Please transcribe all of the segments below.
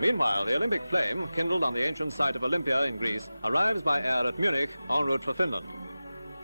Meanwhile, the Olympic flame, kindled on the ancient site of Olympia in Greece, arrives by air at Munich en route for Finland.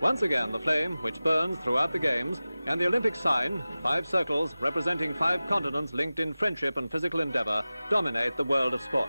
Once again, the flame, which burns throughout the Games, and the Olympic sign, five circles representing five continents linked in friendship and physical endeavor, dominate the world of sport.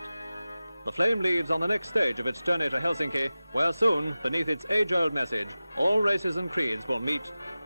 The flame leaves on the next stage of its journey to Helsinki, where soon, beneath its age-old message, all races and creeds will meet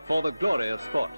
for the glory of sport.